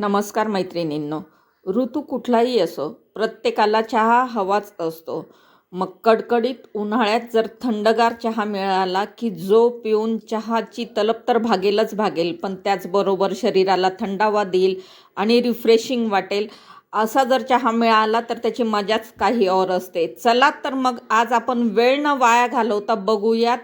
नमस्कार मैत्रिणींनो. ऋतू कुठलाही असो प्रत्येकाला चहा हवाच असतो. मग कडकडीत उन्हाळ्यात जर थंडगार चहा मिळाला की जो पिऊन चहाची तलप तर भागेलच भागेल पण त्याचबरोबर शरीराला थंडावा देईल आणि रिफ्रेशिंग वाटेल. असा जर चहा मिळाला तर त्याची मजाच काही और असते. चला तर मग आज आपण वेळ न वाया घालवता बघूया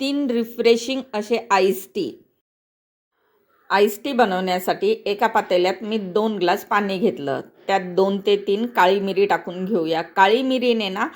तीन रिफ्रेशिंग असे आईस टी. आईस टी बनवण्यासाठी एका पातेल्यात मी दोन ग्लास पाणी घेतलं. त्यात दोन ते तीन काळी मिरी टाकून घेऊया. काळी मिरीने ना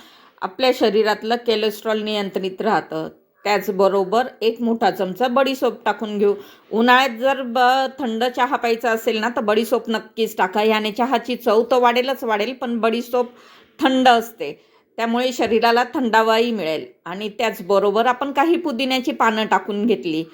आपल्या शरीरातलं कोलेस्ट्रॉल नियंत्रित राहतं. त्याचबरोबर एक मोठा चमचा बडीसोप टाकून घेऊ. उन्हाळ्यात जर ब थंड चहा प्यायचा असेल ना तर बडीसोप नक्कीच टाका. याने चहाची चव तर वाढेलच वाढेल पण बडीसोप थंड असते. त्यामुळे शरीराला थंडावाही मिळेल. आणि त्याचबरोबर आपण काही पुदिन्याची पानं टाकून घेतली.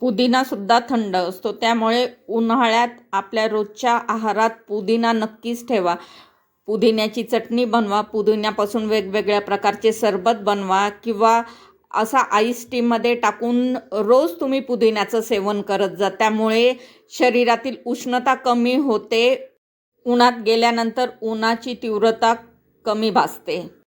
पुदिनासुद्धा थंड असतो. त्यामुळे उन्हाळ्यात आपल्या रोजच्या आहारात पुदिना नक्कीच ठेवा. पुदिन्याची चटणी बनवा. पुदिन्यापासून वेगवेगळ्या प्रकारचे सरबत बनवा किंवा असा आईस टीमध्ये टाकून रोज तुम्ही पुदिन्याचं सेवन करत जा. त्यामुळे शरीरातील उष्णता कमी होते. उन्हात गेल्यानंतर उन्हाची तीव्रता कमी भासते.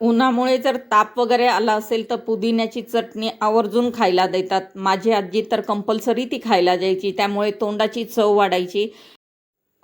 उन्हामुळे जर ताप वगैरे आला असेल तर पुदिन्याची चटणी आवर्जून खायला देतात. माझी आजी तर कंपल्सरी ती खायला द्यायची त्यामुळे तोंडाची चव वाढायची.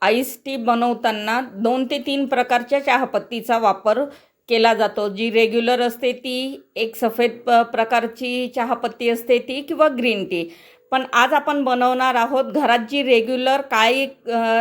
आईस टी बनवताना दोन ते तीन प्रकारच्या चहापत्तीचा वापर केला जातो. जी रेग्युलर असते ती एक सफेद प्रकारची चहापत्ती असते ती किंवा ग्रीन टी पण आज आपण बनवणार आहोत घरात जी रेग्युलर काळी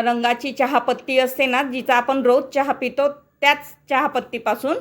रंगाची चहापत्ती असते ना जिचा आपण रोज चहा पितो त्याच चहापत्तीपासून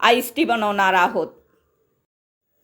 आईस टी बनवणार आहोत.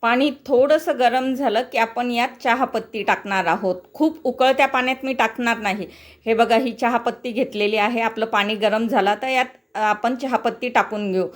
पाणी थोडंसं गरम झालं की आपण यात चहापत्ती टाकणार आहोत. खूप उकळत्या पाण्यात मी टाकणार नाही. हे बघा ही चहापत्ती घेतलेली आहे. आपलं पाणी गरम झालं तर यात आपण चहापत्ती टाकून घेऊ.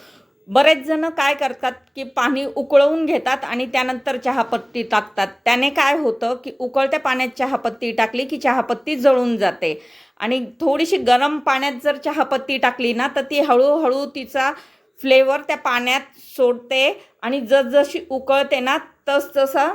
बरेच जण काय करतात की पाणी उकळवून घेतात आणि त्यानंतर चहापत्ती टाकतात. त्याने काय होतं की उकळत्या पाण्यात चहापत्ती टाकली की चहापत्ती जळून जाते. आणि थोडीशी गरम पाण्यात जर चहापत्ती टाकली ना तर ती हळूहळू तिचा फ्लेवर त्या पाण्यात सोडते आणि जसजशी उकळते ना तसतसा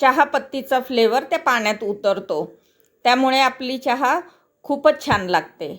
चहापत्तीचा फ्लेवर त्या पाण्यात उतरतो. त्यामुळे आपली चहा खूपच छान लागते.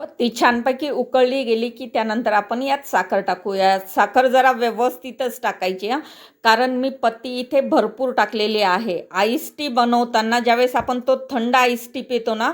पत्ती छानपैकी उकळली गेली की त्यानंतर आपण यात साखर टाकूया. साखर जरा व्यवस्थितच टाकायची हां. कारण मी पत्ती इथे भरपूर टाकलेली आहे. आईस टी बनवताना ज्यावेळेस आपण तो थंड आईस टी पितो ना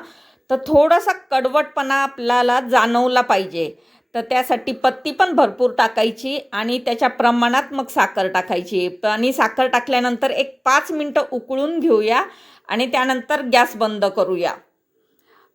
तर थोडासा कडवटपणा आपल्याला जाणवला पाहिजे. तर त्यासाठी पत्ती पण भरपूर टाकायची आणि त्याच्या प्रमाणात मग साखर टाकायची. आणि साखर टाकल्यानंतर एक पाच मिनटं उकळून घेऊया आणि त्यानंतर गॅस बंद करूया.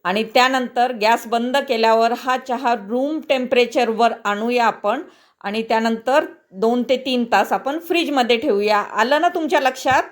आणि त्यानंतर गॅस बंद केल्यावर हा चहा रूम टेम्परेचरवर आणूया आपण आणि त्यानंतर दोन ते तीन तास आपण फ्रीजमध्ये ठेवूया. आलं ना तुमच्या लक्षात?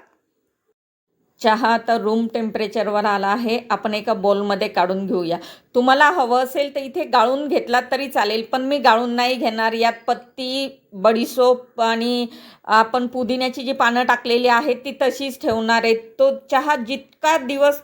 चहा आता रूम टेम्परेचरवर आला आहे. आपण एका बॉलमध्ये काढून घेऊया. तुम्हाला हवं असेल तर इथे गाळून घेतलात तरी चालेल पण मी गाळून नाही घेणार. यात पत्ती बडीसोप आणि आपण पुदिन्याची जी पानं टाकलेली आहेत ती तशीच ठेवणार आहे. तो चहा जितका दिवस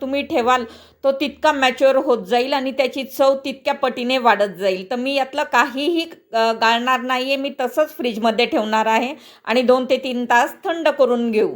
तुम्ही ठेवाल तो तितका मॅच्युअर होत जाईल आणि त्याची चव तितक्या पटीने वाढत जाईल. तर मी यातलं काहीही गाळणार नाही आहे मी तसंच फ्रीजमध्ये ठेवणार आहे आणि दोन ते तीन तास थंड करून घेऊ.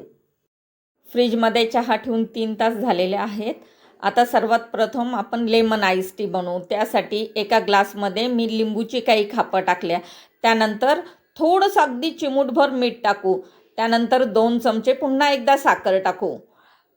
फ्रीजमध्ये चहा ठेवून तीन तास झालेले आहेत. आता सर्वात प्रथम आपण लेमन आईस टी बनवू. त्यासाठी एका ग्लासमध्ये मी लिंबूची काही खापं टाकल्या. त्यानंतर थोडंसं अगदी चिमूटभर मीठ टाकू. त्यानंतर दोन चमचे पुन्हा एकदा साखर टाकू.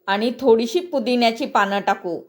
आणि थोडीशी पुदिन्याची पानं टाकू.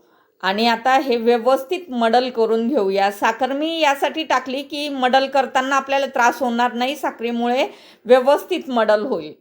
आणि आता हे व्यवस्थित मडल करून घेऊया. साखर मी यासाठी टाकली की मडल करताना आपल्याला त्रास होणार नाही. साखरेमुळे व्यवस्थित मडल होईल.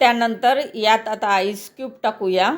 त्यानंतर यात आता आईस क्यूब टाकूया.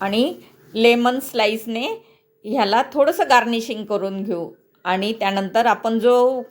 आणि लेमन स्लाईसने ह्याला थोडंसं गार्निशिंग करून घेऊ. आणि त्यानंतर आपण जो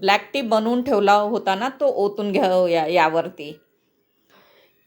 ब्लॅक टी बनवून ठेवला होता ना तो ओतून घेऊया यावरती.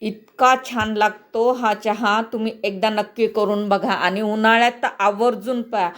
इतका छान लागतो हा चहा तुम्ही एकदा नक्की करून बघा. आणि उन्हाळ्यात तर आवर्जून पा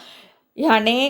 ह्याने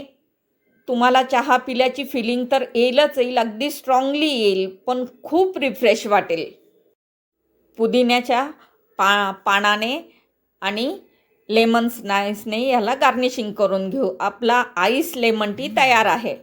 तुम्हाला चहा पिल्याची फिलिंग तर येईलच येईल अगदी स्ट्रॉंगली येईल पण खूप रिफ्रेश वाटेल. पुदिन्याच्या पा पानाने आणि लेमन स्नाईसने याला गार्निशिंग करून घेऊ. आपला आईस लेमन टी तयार आहे.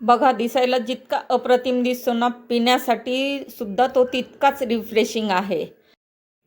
बघा दिसायला जितका अप्रतिम दिसतो ना पिण्यासाठी सुद्धा तो तितकाच रिफ्रेशिंग आहे.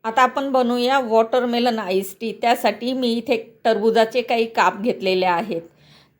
आता आपण बनवूया वॉटरमेलन आईस टी त्यासाठी मी इथे टरबुजाचे काही काप घेतलेले आहेत.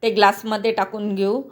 ते ग्लासमध्ये टाकून घेऊ.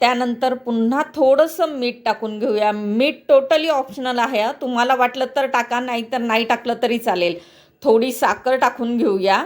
त्यानंतर पुन्हा थोडंसं मीठ टाकून घेऊया. मीठ टोटली ऑप्शनल आहे तुम्हाला वाटलं तर टाका नाही तर नाही टाकलं तरी चालेल. थोडी साखर टाकून घेऊया.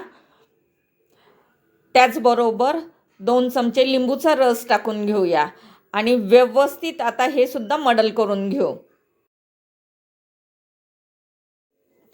त्याचबरोबर दोन चमचे लिंबूचा रस टाकून घेऊया. आणि व्यवस्थित आता हे सुद्धा मडल करून घेऊ.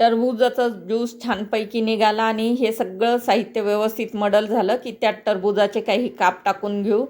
टरबुजाचा ज्यूस छानपैकी निघाला आणि हे सगळं साहित्य व्यवस्थित मडल झालं की त्यात टरबुजाचे काही काप टाकून घेऊ.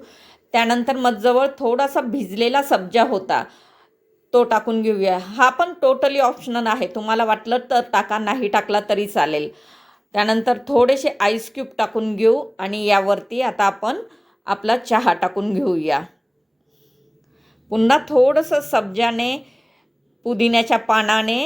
त्यानंतर मजजवळ थोडासा भिजलेला सब्जा होता तो टाकून घेऊया. हा पण टोटली ऑप्शनल आहे. तुम्हाला वाटलं तर टाका नाही टाकला तरी चालेल. त्यानंतर थोडेसे आईस क्यूब टाकून घेऊ आणि यावरती आता आपण आपला चहा टाकून घेऊया. पुन्हा थोडंसं सब्जाने पुदिन्याच्या पानाने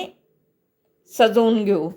सजवून घेऊ.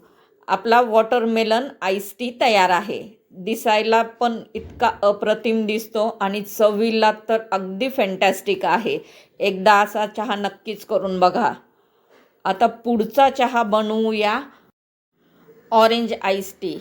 आपला वॉटरमेलन आईस टी तयार आहे. दिसायला पण इतका अप्रतिम दिसतो आणि चवीला तर अगदी फॅन्टॅस्टिक आहे. एकदा असा चहा नक्कीच करून बघा. आता पुढचा चहा बनवूया. ऑरेंज आईस टी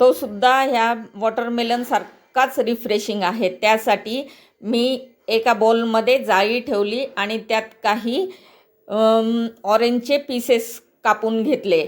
तो सुद्धा ह्या वॉटरमेलनसारखाच रिफ्रेशिंग आहे. त्यासाठी मी एका बॉलमध्ये जाळी ठेवली आणि त्यात काही ऑरेंजचे पीसेस कापून घेतले.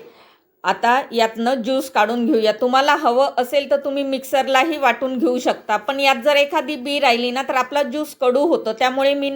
आता यातनं ज्यूस काढून घेऊया. तुम्हाला हवं असेल तर तुम्ही मिक्सरलाही वाटून घेऊ शकता. पण यात जर एखादी बी राहिली ना तर आपला ज्यूस कडू होतो. त्यामुळे मी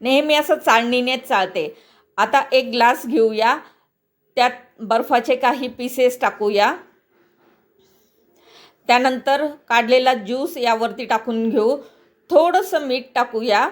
नेहमी असं चाळणीनेच चालते आता एक ग्लास घेऊया. त्यात बर्फाचे काही पीसेस टाकूया. त्यानंतर काढलेला ज्यूस यावरती टाकून घेऊ. थोडंसं मीठ टाकूया.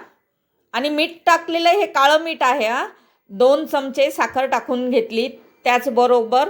आणि मीठ टाकलेलं हे काळं मीठ आहे हा. दोन चमचे साखर टाकून घेतली. त्याचबरोबर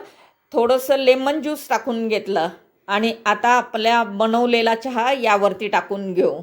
थोडंसं लेमन ज्यूस टाकून घेतलं. आणि आता आपल्या बनवलेला चहा यावरती टाकून घेऊ.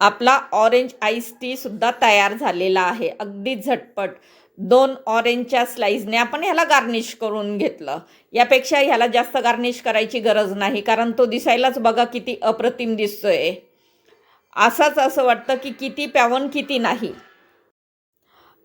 आपला ऑरेंज आईस टीसुद्धा तयार झालेला आहे. अगदी झटपट. दोन ऑरेंजच्या स्लाईजने आपण ह्याला गार्निश करून घेतलं. यापेक्षा ह्याला जास्त गार्निश करायची गरज नाही कारण तो दिसायलाच बघा किती अप्रतिम दिसतोय. असाच असं वाटतं की किती प्यावन किती नाही.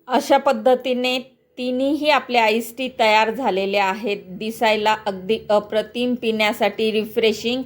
अशा पद्धतीने तिन्ही आपल्या आईस टी तयार झालेल्या आहेत. दिसायला अगदी अप्रतिम पिण्यासाठी रिफ्रेशिंग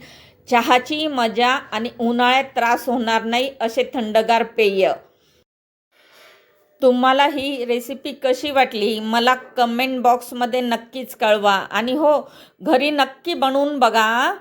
चहाची मजा आणि उन्हाळ्यात त्रास होणार नाही असे थंडगार पेय. तुम्हाला ही रेसिपी कशी वाटली? मला कमेंट बॉक्समध्ये नक्कीच कळवा. आणि हो घरी नक्की बनवून बघा.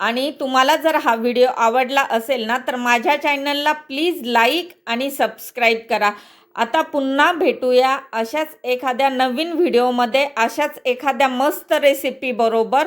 आणि तुम्हाला जर हा व्हिडिओ आवडला असेल ना तर माझ्या चॅनलला प्लीज लाईक आणि सबस्क्राईब करा. आता पुन्हा भेटूया अशाच एखाद्या नवीन व्हिडिओमध्ये अशाच एखाद्या मस्त रेसिपीबरोबर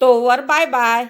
तोवर बाय बाय